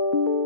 you